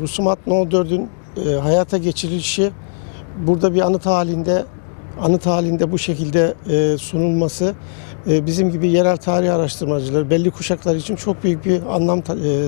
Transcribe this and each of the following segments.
Rusumat No 4'ün e, hayata geçirilişi burada bir anıt halinde anıt halinde bu şekilde e, sunulması e, bizim gibi yerel tarih araştırmacıları belli kuşaklar için çok büyük bir anlam e, e,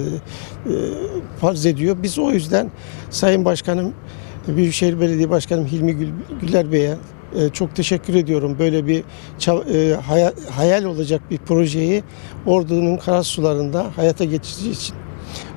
farz ediyor. Biz o yüzden Sayın Başkanım Büyükşehir Belediye Başkanım Hilmi Gül- Güler Bey'e e, çok teşekkür ediyorum. Böyle bir e, haya- hayal olacak bir projeyi Ordu'nun Karasularında hayata geçirdiği için.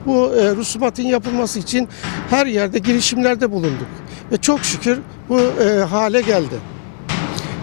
Bu e, rusumatın yapılması için her yerde girişimlerde bulunduk. Ve çok şükür bu e, hale geldi.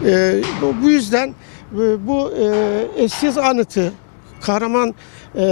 E, bu, bu yüzden e, bu e, eşsiz anıtı, kahraman e,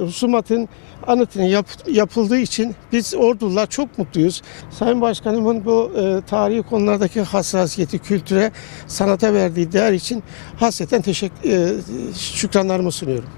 rusumatın anıtının yap- yapıldığı için biz ordular çok mutluyuz. Sayın Başkanımın bu e, tarihi konulardaki hassasiyeti, kültüre, sanata verdiği değer için hasreten teşekkür, e, şükranlarımı sunuyorum.